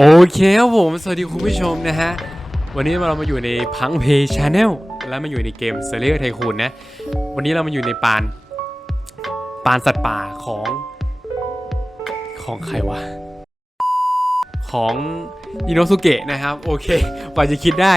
โอเคครับผม สวัสดีคุณผู้ชมนะฮะ วันนี้เรามาอยู่ในพังเพย์ชาแนลและมาอยู่ในเกมเซเรียไทคูนนะ วันนี้เรามาอยู่ในปาน ปานสัตว์ป่าของ ของใครวะ ของอินโนสุเกะนะครับ โอเคกว่าจะคิดได้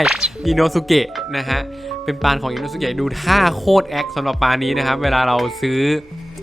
อินโนสุเกะนะฮะ เป็นปานของอินโนสุเกะดูท่าโคตรแอคสำหรับปานนี้นะครับ เวลาเราซื้อ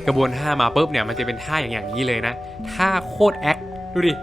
กระบวนท่ามาปุ๊บเนี่ย มันจะเป็นท่าอย่างอย่างนี้เลยนะ ท่าโคตรแอคดูดิ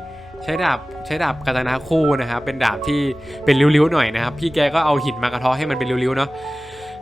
ใช้ดาบใช้ดาบกาตานาคู่นะครับเป็นดาบที่เป็นริ้วๆหน่อยนะครับ พี่แกก็เอาหินมากระทาะให้มันเป็นริ้วๆเนาะ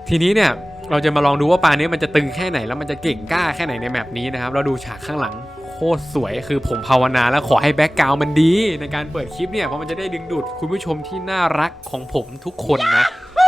ทีนี้เนี่ยเราจะมาลองดูว่าปลาเนี้ยมันจะตึงแค่ไหนแล้วมันจะเก่งกล้าแค่ไหนในแมปนี้นะครับ เราดูฉากข้างหลังโคตรสวยคือผมภาวนาแล้วขอให้แบ็กกราวมันดี ในการเปิดคลิปเนี่ยเพราะมันจะได้ดึงดูดคุณผู้ชมที่น่ารักของผมทุกคนนะ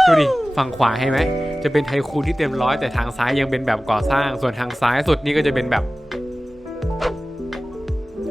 ดูดิฝั่งขวาให้ไหมจะเป็นไทคูนที่เต็มร้อยแต่ทางซ้ายยังเป็นแบบก่อสร้าง ส่วนทางซ้ายสุดนี่ก็จะเป็นแบบ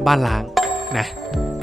บ้านล้างนะ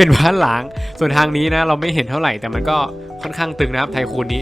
เป็นบ้านล้างส่วนทางนี้นะเราไม่เห็นเท่าไหร่แต่มันก็ค่อนข้างตึงนะครับไทคูนนี้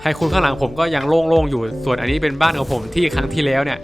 ไทคูนข้างหลังผมก็ยังโล่งๆอยู่ ส่วนอันนี้เป็นบ้านของผมที่ครั้งที่แล้วเนี่ย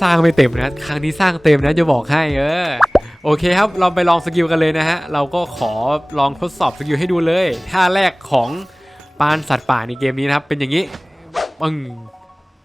สร้างไม่เต็มนะ ครั้งนี้สร้างเต็มนะจะบอกให้เออโอเคครับ เราไปลองสกิลกันเลยนะฮะ เราก็ขอลองทดสอบสกิลให้ดูเลยท่าแรกของปานสัตว์ป่าในเกมนี้นะครับ เป็นอย่างนี้ปึ้ง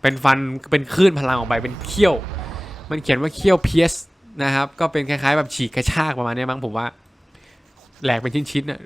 เป็นฟันเป็นคลื่นพลังออกไปเป็นเขี้ยว มันเขียนว่าเขี้ยวเพียส นะครับ ก็เป็นคล้ายๆแบบฉีกกระชากประมาณนี้มั้งผมว่า แหลกเป็นชิ้นๆนะ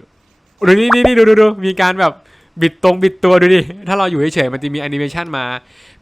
ดูนี่นี่นี่ดูดูดูมีการแบบบิดตรงบิดตัวดูดิ ถ้าเราอยู่เฉยๆมันจะมีแอนิเมชันมา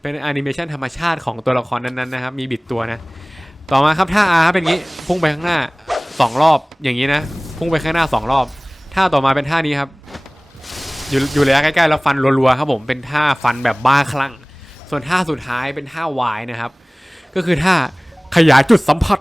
เป็นแอนิเมชันธรรมชาติของตัวละครนั้นๆนะครับ มีบิดตัวนะ ต่อมาครับท่า R เป็นงี้ พุ่งไปข้างหน้าสองรอบ อย่างนี้นะ พุ่งไปข้างหน้าสองรอบ ท่าต่อมาเป็นท่านี้ครับ อยู่อยู่ระยะใกล้ๆแล้วฟันรัวๆครับผม เป็นท่าฟันแบบบ้าคลั่ง ส่วนท่าสุดท้ายเป็นท่าวายนะครับ ก็คือท่าขยายจุดสัมผัส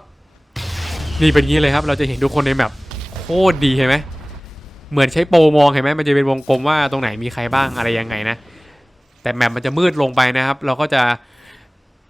นี่เป็นอย่างนี้เลยครับ เราจะเห็นทุกคนในแบบโคตรดีเห็นไหมเหมือนใช้โปรมองเห็นไหมมันจะเป็นวงกลมว่าตรงไหนมีใครบ้างอะไรยังไงนะ แต่แมปมันจะมืดลงไปนะครับ เราก็จะ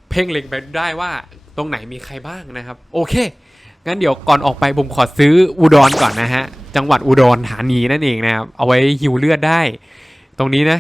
เพ่งเล็งไปได้ว่าตรงไหนมีใครบ้างนะครับ โอเค งั้นเดี๋ยวก่อนออกไปผมขอซื้ออุดรก่อนนะฮะ จังหวัดอุดรธานีนั่นเองนะครับ เอาไว้หิวเลือดได้ ตรงนี้นะ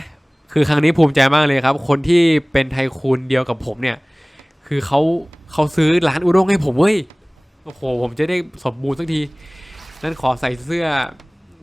คือครั้งนี้ภูมิใจมากเลยครับ คนที่เป็นไทคูนเดียวกับผมเนี่ย คือเขาเขาซื้อร้านอุด้งให้ผมเว้ย โอ้โหผมจะได้สมบูรณ์สักที นั่นขอใส่เสื้อ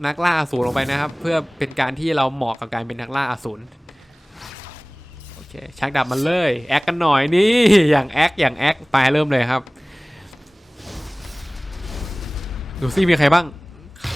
นักล่าอสูรลงไปนะครับ เพื่อเป็นการที่เราเหมาะกับการเป็นนักล่าอสูรโอเคชักดาบมันเลยแอคกันหน่อยนี่อย่างแอคอย่างแอคไปเริ่มเลยครับดูซิมีใครบ้าง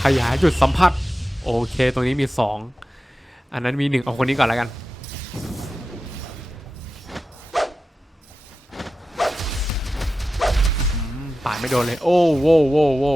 ขยายจุดสัมผัส โอเค ตรงนี้มีสองอันนั้นมีหนึ่งเอาคนนี้ก่อนแล้วกัน โดนเลย โอ้โว้โว้โว้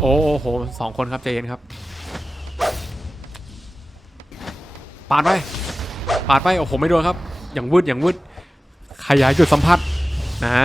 โอ้โหสองคนครับใจเย็นครับ ปาดไป ปาดไป โอ้โห ไม่โดนครับ อย่างวืดอย่างวืดขยายจุดสัมผัสนะ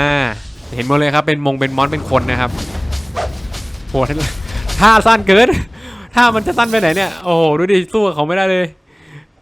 เห็นหมดเลยครับ เป็นมง เป็นมอนเป็นคนนะครับโหท่านท่าสั้นเกิน ท่ามันจะสั้นไปไหนเนี่ย โอ้โห ดูดิ สู้กับเขาไม่ได้เลย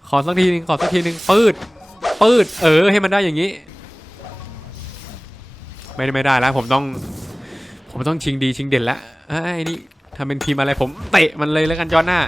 ขอสักทีนึง ขอสักทีนึงปืด ปืดเออให้มันได้อย่างนี้ ไม่ได้ไม่ได้แล้ว ผมต้อง ผมต้องชิงดีชิงเด่นแล้วไอ้นี่ทำเป็นทีมอะไรผมเตะมันเลยแล้วกันจอนหน้า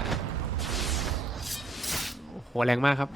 โอ้โหแรงมากครับ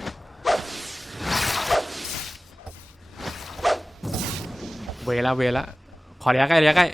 เวละเวละขอระยะใกล้ระยะใกล้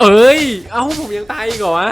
เอ้ย เอ้าผมยังตายอีกเหรอวะ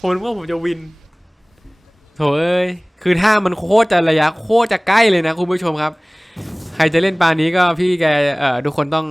ผมนึกว่าผมจะวินโถเอ้ย คือถ้ามันโคตรจะระยะโคตรจะใกล้เลยนะคุณผู้ชมครับ ใครจะเล่นปานี้ก็พี่แกเอ่อทุกคนต้อง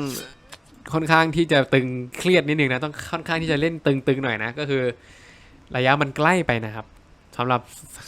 ค่อนข้างที่จะตึงเครียดนิดนึงนะต้องค่อนข้างที่จะเล่นตึงๆหน่อยนะก็คือระยะมันใกล้ไปนะครับสำหรับ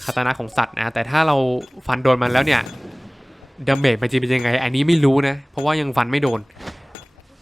คาตานะของสัตว์นะแต่ถ้าเราฟันโดนมันแล้วเนี่ยดาเมจมันจะเป็นยังไง อันนี้ไม่รู้นะ เพราะว่ายังฟันไม่โดน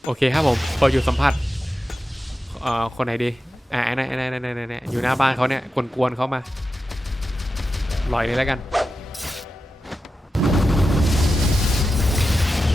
โอเคครับผมเปิดอยู่สัมผัสเอ่อคนไหนดีอ่าไอ้นั่นไอ้นั่นไอ้นั่นไอ้นั่นอยู่หน้าบ้านเขาเนี่ยกวนๆเขามา ลอยเลยแล้วกัน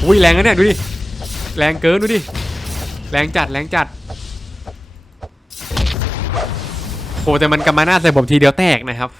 อุ้ยแรงนะเนี่ยดูดิแรงเกินดูดิแรงจัดแรงจัดโหแต่มันกำมาหน้าใส่ผมทีเดียวแตกนะครับ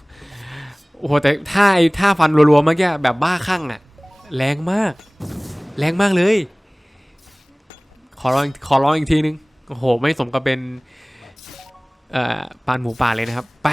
โอ้โหแต่ท่าไอ้ท่าฟันรัวๆเมื่อกี้แบบบ้าคลั่งอะแรงมาก แรงมากเลย ขอร้องขอร้องอีกทีนึงโอ้โหไม่สมกับเป็นเอ่อปานหมูป่าเลยนะครับ ไป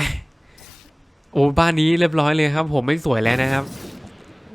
โอ้บ้านนี้เรียบร้อยเลยครับ ผมไม่สวยแล้วนะครับ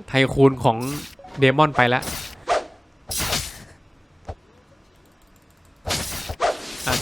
ไทคูนของเดมอนไปแล้ว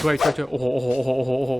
ช่วยช่วยช่วยโอ้โหโอ้โหโอ้โหโอ้โหโอ้โห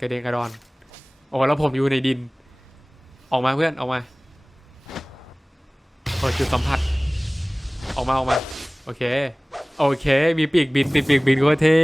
กระเด็นกระดอนโอ้แล้วผมอยู่ในดิน ออกมาเพื่อนออกมาเปิดจุดสัมผัส ออกมาออกมา โอเค โอเค มีปีกบินติดปีกบินก็เท่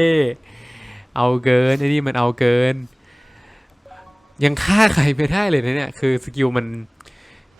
เอาเกินไอ้นี่มันเอาเกิน ยังฆ่าใครไม่ได้เลยนะเนี่ย คือสกิลมัน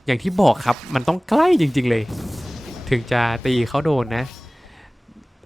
อย่างที่บอกครับ มันต้องใกล้จริง ๆเลย ถึงจะตีเขาโดนนะ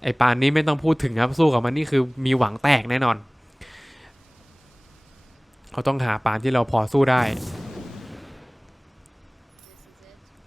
ไอปานนี้ไม่ต้องพูดถึงครับ สู้กับมันนี่คือมีหวังแตกแน่นอน เขาต้องหาปานที่เราพอสู้ได้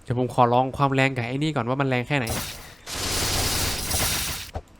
เดี๋ยวผมขอลองความแรงกับไอ้นี่ก่อนว่ามันแรงแค่ไหน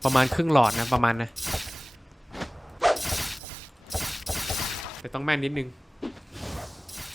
ประมาณครึ่งหลอดนะประมาณนะแต่ต้องแม่นนิดนึง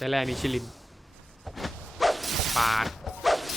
ช้แรงนิชิลินปาด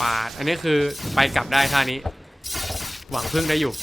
ปาด อันนี้คือไปกลับได้ท่านี้ หวังพึ่งได้อยู่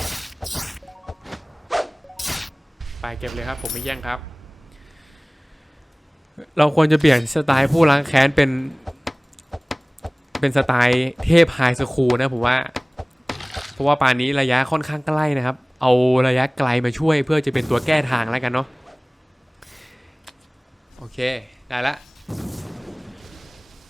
ไปเก็บเลยครับ ผมไม่แย่งครับ เราควรจะเปลี่ยนสไตล์ผู้ล้างแค้นเป็น เป็นสไตล์เทพไฮสคูลนะผมว่า เพราะว่าป่านนี้ระยะค่อนข้างใกล้นะครับ เอาระยะไกลมาช่วยเพื่อจะเป็นตัวแก้ทางแล้วกันเนาะ โอเค ได้ละ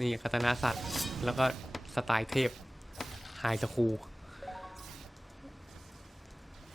นี่คาตนาสัตว์ แล้วก็สไตล์เทพไฮสคูล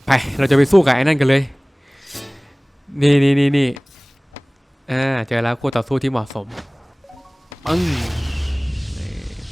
ไป เราจะไปสู้กับไอ้นั่นกันเลย นี่นี่นี่นี่อ่า เจอแล้วคู่ต่อสู้ที่เหมาะสมปึ้ง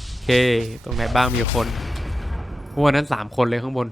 โอเค ตรงไหนบ้างมีคนพวกนั้นสามคนเลยข้างบน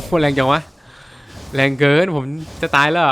อ้โหแรงจังวะ แรงเกินผมจะตายแล้ว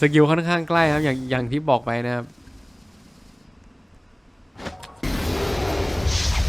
สกิลค่อนข้างใกล้ครับอย่างอย่างที่บอกไปนะครับ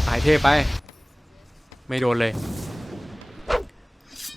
สายเทพไป ไม่โดนเลย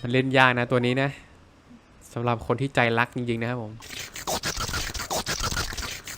มันเล่นยากนะตัวนี้นะสำหรับคนที่ใจรักจริงๆนะครับผม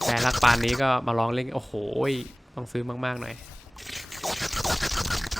ใจรักปานนี้ก็มาลองเล่นโอ้โหต้องซื้อมากๆหน่อย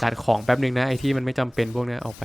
จัดของแป๊บนึงนะไอที่มันไม่จำเป็นพวกนี้ออกไป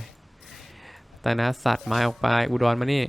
แต่นะสัตว์ไม้ออกไป อุดรมานี่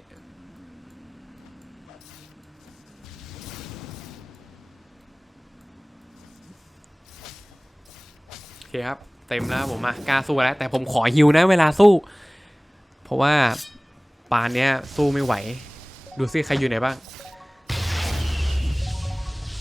โอเคครับ เต็มแล้วผมมากล้าสู้แล้ว แต่ผมขอฮิวนะเวลาสู้ เพราะว่าปานเนี้ยสู้ไม่ไหว ดูซิใครอยู่ไหนบ้าง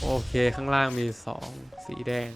โอเคข้างล่างมีสองสีแดง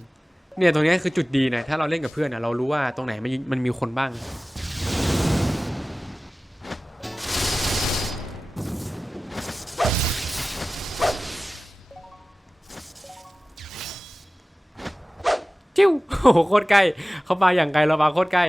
เนี่ยตรงนี้คือจุดดีนะถ้าเราเล่นกับเพื่อนนะเรารู้ว่าตรงไหนมันมันมีคนบ้าง จิ้วโอ้โหโคตรใกล้ เขามาอย่างไกลเรามาโคตรใกล้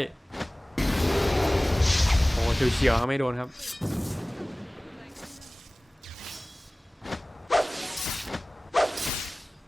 โอ้เฉียวๆครับไม่โดนครับ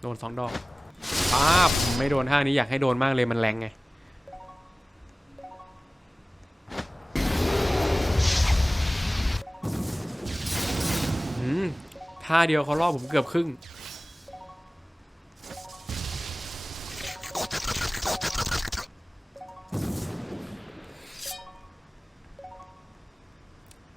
โดนสองดอก ป้าบไม่โดนท่านี้อยากให้โดนมากเลยมันแรงไงอืมท่าเดียวเขารอผมเกือบครึ่ง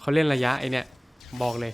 เขาเล่นระยะไอเนี่ย บอกเลย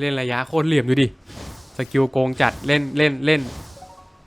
เล่นระยะโคตรเหลี่ยมดูดิ กิลโกงจัดเล่นเล่นเล่น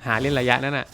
หาเล่นระยะนั่นน่ะ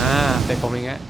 อ่าแต่ผมอย่างเงี้ย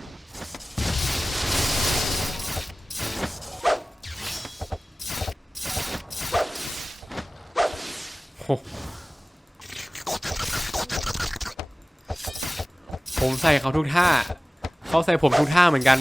ผมใส่เขาทุกท่า เขาใส่ผมทุกท่าเหมือนกัน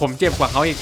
ผมเจ็บกว่าเขาอีก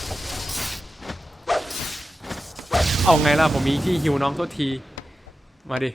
เอาไงล่ะ ผมมีที่ฮิวน้องโทษที มาดิ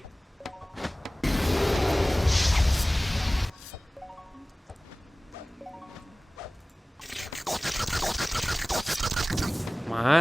มา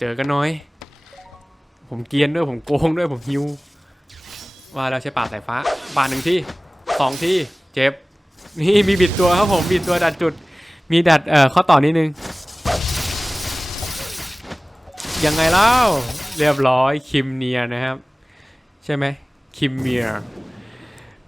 เจอกันหน้อย ผมเกียนด้วยผมโกงด้วยผมฮิวว่าแล้วใช้ป่าสายฟ้าบาทหนึ่งที่สองที่เจ็บ นี่มีบิดตัวครับผมบิดตัวดัดจุด มีดัดเอ่อข้อต่อนิดนึงยังไงเล่าเรียบร้อยคิมเนียนะครับ ใช่ไหมคิมเมีย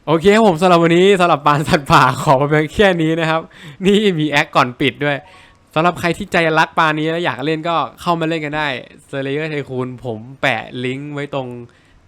โอเคครับผมสำหรับวันนี้สำหรับปานสัตว์ป่าขอมาเพียงแค่นี้นะครับ นี่มีแอคก่อนปิดด้วย สำหรับใครที่ใจรักปานี้แล้วอยากเล่นก็เข้ามาเล่นกันได้ s l a y e r Tycoon ผมแปะลิงก์ไว้ตรง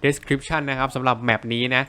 description นะครับสำหรับแมปนี้นะ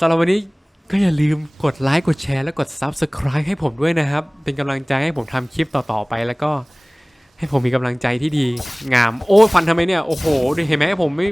สำหรับวันนี้ก็อย่าลืมกดไลค์กดแชร์และกด subscribe ให้ผมด้วยนะครับ เป็นกำลังใจให้ผมทำคลิปต่อๆไปแล้วก็ให้ผมมีกำลังใจที่ดีงาม โอ้ฟันทำไมเนี่ย โอ้โหดูเห็นไหมผมไม่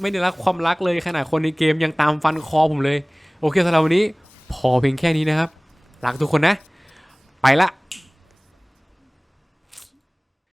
ไม่ได้รักความรักเลยขนาดคนในเกมยังตามฟันคอผมเลย โอเคสำหรับวันนี้ พอเพียงแค่นี้นะครับ รักทุกคนนะ ไปละ